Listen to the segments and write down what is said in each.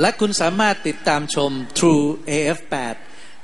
และคุณสามารถติดตามชม True AF8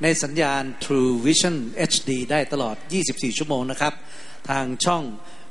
ในสัญญาณ True Vision HD ได้ตลอด 24 ชั่วโมงนะครับ ทางช่อง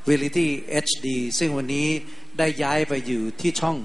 Reality HD ซึ่งวันนี้ได้ย้ายไปอยู่ที่ช่อง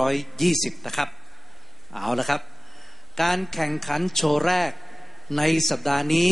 120 นะครับ เอาละครับ การแข่งขันโชว์แรกในสัปดาห์นี้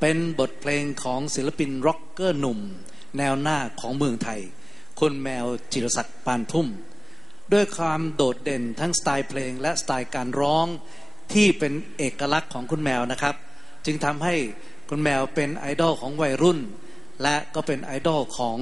เป็นบทเพลงของศิลปินร็อกเกอร์หนุ่ม แนวหน้าของเมืองไทย คุณแมวจิรศักดิ์ปานพุ่ม ด้วยความโดดเด่นทั้งสไตล์เพลง และสไตล์การร้องที่เป็นเอกลักษณ์ของคุณแมวนะครับ จึงทำให้คุณแมวเป็นไอดอลของวัยรุ่น และก็เป็นไอดอลของ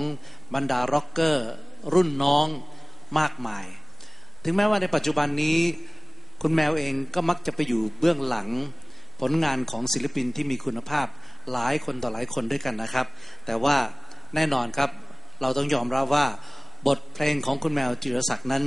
บรรดาร็อกเกอร์รุ่นน้องมากมาย ถึงแม้ว่าในปัจจุบันนี้ คุณแมวเองก็มักจะไปอยู่เบื้องหลังผลงานของศิลปินที่มีคุณภาพหลายคนต่อหลายคนด้วยกันนะครับ แต่ว่าแน่นอนครับเราต้องยอมรับว่า บทเพลงของคุณแมวจิรศักดิ์นั้น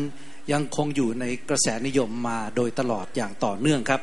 ยังคงอยู่ในกระแสนิยมมาโดยตลอดอย่างต่อเนื่องครับ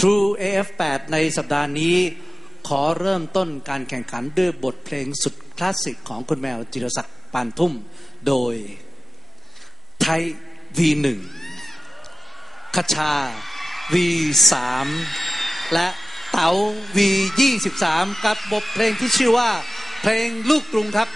True AF8 ในสัปดาห์นี้ ขอเริ่มต้นการแข่งขันด้วยบทเพลงสุดคลาสสิกของคุณแมวจิรศักดิ์ปานทุ่ม โดย ไทย V1 คชา V3 และเต๋า V23 กับบทเพลงที่ชื่อว่า เพลงลูกกรุงครับ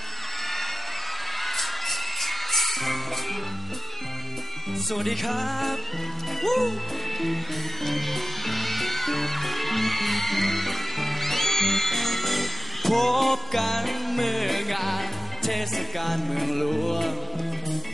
วัสดีครับพบกันเมื่องานเทศกาลเมืองหลวง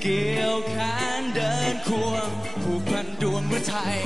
เกี่ยวแขนเดินควงผูกพันดวงเมื่อไทย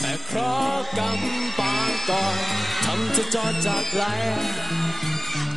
แต่เคราะห์กำปางก่อนทำจะจอดจากไกล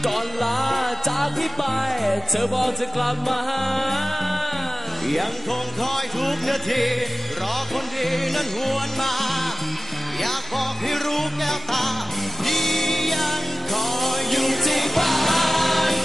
ก่อนลาจากพี่ไป เธอบอกจะกลับมาหา ยังคงคอยทุกนาที รอคนดีนั้นหวนมา อยากบอกให้รู้แก้วตา ที่ยังคอยอยู่ที่บ้าน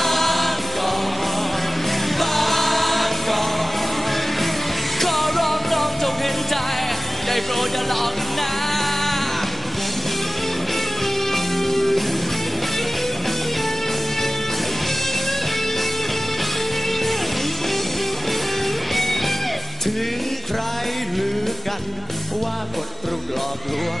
ว่ากดปรุกหลอกลวง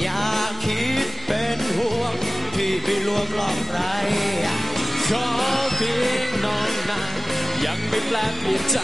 อย่าคิดเป็นห่วงพี่ไปลวงหลอกใครขอเพียงน้องนายยังไม่แปลเปลี่ยนใจ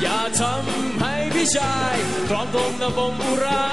อย่าทำให้พี่ชายครองตรงระบมอุรา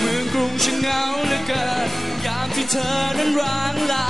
เมืองกรุงช่างเหงาเหลือเกินยามที่เธอนั้นร้างลา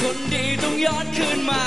คนดีต้องย้อนคืนมา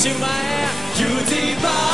ใช่ไหมอยู่ที่บ้า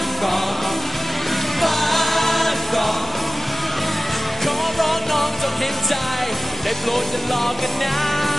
นก่อนบ้านก่อนขอร้องน้องจงเห็นใจ ได้โปรดอย่าหลอกกันนะ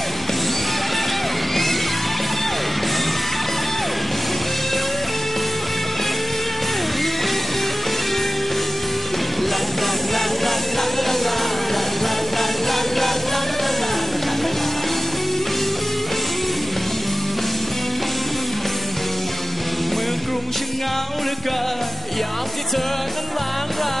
เธอนั้นล้างรา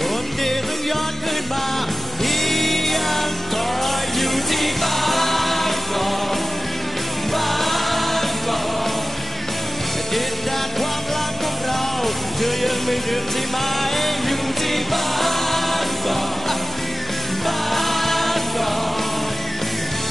คนดีต้องย้อนขึ้นมาพี่ยังคอยอยู่ที่บ้านก่อนบ้านก่อนดินแดนความรักของเราเธอยังไม่ลืมใช่ไหมอยู่ที่บ้านก่อนบ้านก่อน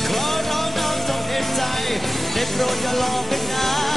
ขอร้องน้องจงเห็นใจได้โปรดอย่าหลอกกันนะ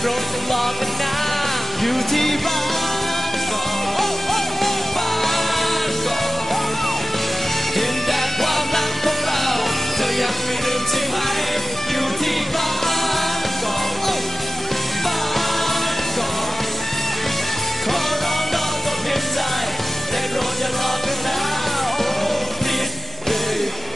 โปรดอย่าหลอกกันนะอยู่ที่บ้าน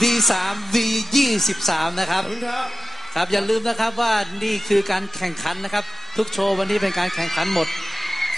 V3 V23 นะครับ ขอบคุณครับครับอย่าลืมนะครับว่านี่คือการแข่งขันนะครับ ทุกโชว์วันนี้เป็นการแข่งขันหมด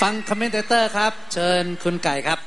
ฟังคอมเมนเตอร์ครับ เชิญคุณไก่ครับ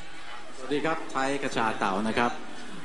สวัสดีครับ ไทยกระชาเต่านะครับ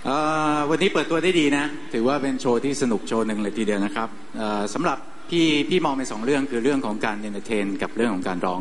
เอ่อวันนี้เปิดตัวได้ดีนะ ถือว่าเป็นโชว์ที่สนุกโชว์หนึ่งเลยทีเดียวนะครับเอ่อสำหรับ พี่พี่มองเป็นสองเรื่องคือเรื่องของการเอนเตอร์เทนกับเรื่องของการร้อง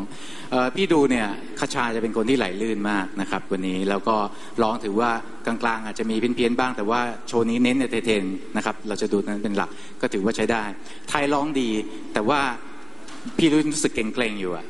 ออพี่ดูเนี่ยคชาจะเป็นคนที่ไหลลื่นมากนะครับวันนี้แล้วก็ร้องถือว่ากลางๆ อาจจะมีเพี้ยนๆบ้าง แต่ว่าโชว์นี้เน้นเอนเตอร์เทนนะครับเราจะดูนั้นเป็นหลักก็ถือว่าใช้ได้ ไทยร้องดี แต่ว่าพี่รู้สึกเกรงๆอยู่อะ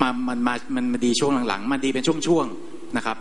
มามันมามันมาดีช่วงหลังๆมันดีเป็นช่วงๆนะครับ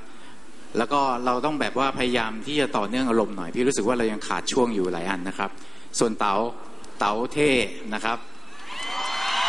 แล้วก็เราต้องแบบว่าพยายามที่จะต่อเนื่องอารมณ์หน่อยพี่รู้สึกว่าเรายังขาดช่วงอยู่หลายอันนะครับ ส่วนเต๋า เต๋าเท่นะครับ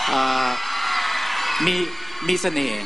เอ่อมีมีเสน่ห์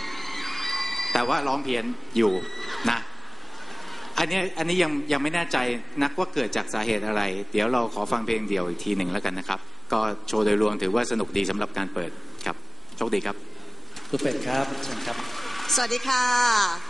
แต่ว่าร้องเพี้ยนอยู่นะอันนี้อันนี้ยังยังไม่แน่ใจนักว่าเกิดจากสาเหตุอะไร เดี๋ยวเราขอฟังเพลงเดียวอีกทีหนึ่งแล้วกันนะครับ ก็โชว์โดยรวมถือว่าสนุกดีสำหรับการเปิดครับโชคดีครับคุณเป็ดครับเชิญครับ สวัสดีค่ะ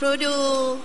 ครูดู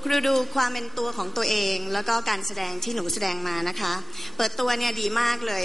ครูดูความเป็นตัวของตัวเอง แล้วก็การแสดงที่หนูแสดงมานะคะ เปิดตัวเนี่ยดีมากเลย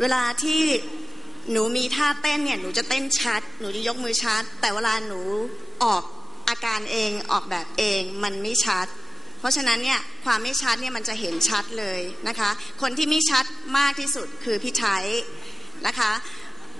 เวลาที่หนูมีท่าเต้นเนี่ยหนูจะเต้นชัด หนูจะยกมือชัด แต่เวลาหนูออกอาการเองออกแบบเองมันไม่ชัด เพราะฉะนั้นเนี่ยความไม่ชัดเนี่ยมันจะเห็นชัดเลยนะคะ คนที่ไม่ชัดมากที่สุดคือพี่ไทยนะคะ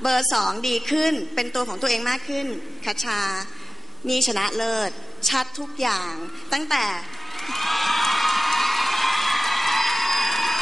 เบอร์สองดีขึ้นเป็นตัวของตัวเองมากขึ้นคัชชานี่ชนะเลิศ ชัดทุกอย่างตั้งแต่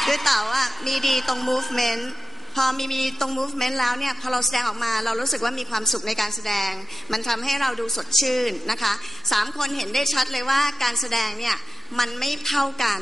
ด้วยเต่าว่ามีดีตรง movement พอมีมีตรง movement แล้วเนี่ยพอเราแสดงออกมาเรารู้สึกว่ามีความสุขในการแสดง มันทำให้เราดูสดชื่นนะคะสามคนเห็นได้ชัดเลยว่าการแสดงเนี่ยมันไม่เท่ากัน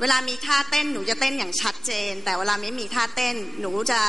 เวลามีท่าเต้นหนูจะเต้นอย่างชัดเจน แต่เวลาไม่มีท่าเต้นหนูจะ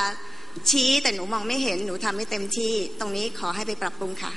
ชี้แต่หนูมองไม่เห็นหนูทำไม่เต็มที่ ตรงนี้ขอให้ไปปรับปรุงค่ะ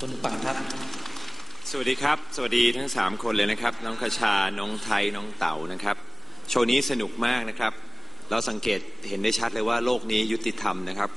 คุณปังครับ สวัสดีครับ สวัสดีทั้ง3คนเลยนะครับ น้องคชา น้องไทย น้องเต๋านะครับ โชว์นี้สนุกมากนะครับ เราสังเกตเห็นได้ชัดเลยว่าโลกนี้ยุติธรรมนะครับ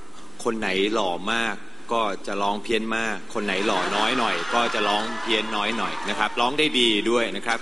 คนไหนหล่อมากก็จะร้องเพี้ยนมาก คนไหนหล่อน้อยหน่อย ก็จะร้องเพี้ยนน้อยหน่อยนะครับ ร้องได้ดีด้วยนะครับ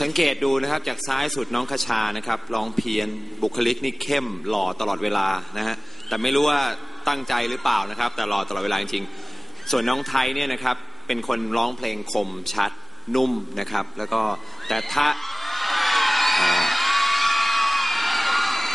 สังเกตดูนะครับจากซ้ายสุดน้องคชานะครับร้องเพี้ยนบุคลิกนี่เข้มหล่อตลอดเวลานะฮะ แต่ไม่รู้ว่าตั้งใจหรือเปล่านะครับ แต่หล่อตลอดเวลาจริงๆ ส่วนน้องไทยเนี่ยนะครับ เป็นคนร้องเพลงคมชัดนุ่มนะครับ แล้วก็แต่ถ้า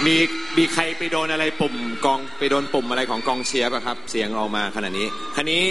มีมีใครไปโดนอะไรปุ่มกองไปโดนปุ่มอะไรของกองเชียร์ป่ะครับ เสียงออกมาขนาดนี้คันนี้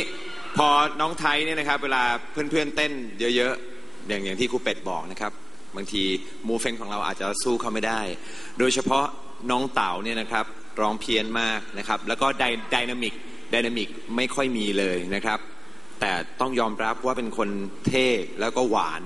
พอน้องไทยเนี่ยนะครับ เวลาเพื่อนๆเต้นเยอะๆอย่างอย่างที่ครูเป็ดบอกนะครับ บางทีมูเฟนของเราอาจจะสู้เขาไม่ได้ โดยเฉพาะน้องเต๋าเนี่ยนะครับร้องเพี้ยนมากนะครับ แล้วก็ไดไดนามิกไดนามิกไม่ค่อยมีเลยนะครับ แต่ต้องยอมรับว่าเป็นคนเท่แล้วก็หวาน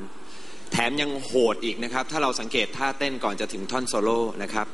แถมยังโหดอีกนะครับ ถ้าเราสังเกตท่าเต้นก่อนจะถึงท่อนโซโล่นะครับ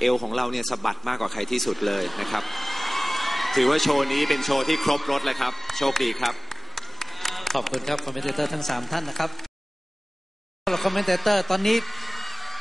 เอวของเราเนี่ยสะบัดมากกว่าใครที่สุดเลยนะครับ ถือว่าโชว์นี้เป็นโชว์ที่ครบรถเลยครับ โชคดีครับ ขอบคุณครับคอมเมนเตอร์ทั้ง 3 ท่านนะครับสำหรับคอมเมนเตอร์ตอนนี้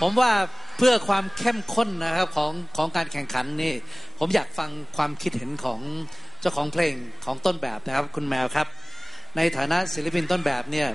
ผมว่าเพื่อความเข้มข้นนะครับของของการแข่งขันนี่ ผมอยากฟังความคิดเห็นของเจ้าของเพลงของต้นแบบนะครับ คุณแมวครับ ในฐานะศิลปินต้นแบบเนี่ย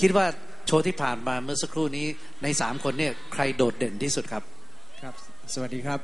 คิดว่าโชว์ที่ผ่านมาเมื่อสักครู่นี้ใน 3 คนเนี่ยใครโดดเด่นที่สุดครับครับ สวัสดีครับ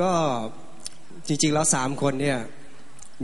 ก็จริงๆแล้วสามคนเนี่ย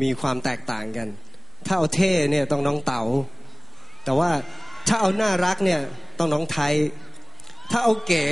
มีความแตกต่างกัน ถ้าเอาเท่เนี่ยต้องน้องเต๋าแต่ว่าถ้าเอาน่ารักเนี่ยต้องน้องไทย ถ้าเอาเก๋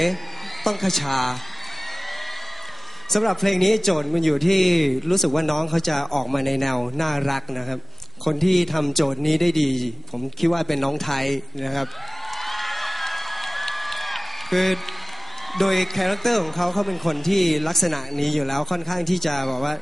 ต้องคชาสำหรับเพลงนี้โจทย์มันอยู่ที่รู้สึกว่าน้องเขาจะออกมาในแนวน่ารักนะครับ คนที่ทำโจทย์นี้ได้ดี ผมคิดว่าเป็นน้องไทยนะครับ คือโดยคาแรคเตอร์ของเขาเขาเป็นคนที่ลักษณะนี้อยู่แล้วค่อนข้างที่จะบอกว่า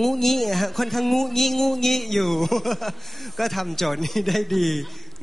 งูงี้ฮะค่อนข้างงูงี้งูงี้อยู่ ก็ทำโจทย์นี้ได้ดี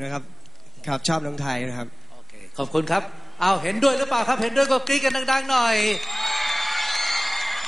นะครับ ครับชอบน้องไทยนะครับโอเคขอบคุณครับเอาเห็นด้วยหรือเปล่าครับ เห็นด้วยก็กรี๊ดกันดังๆหน่อย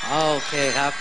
โอเคครับ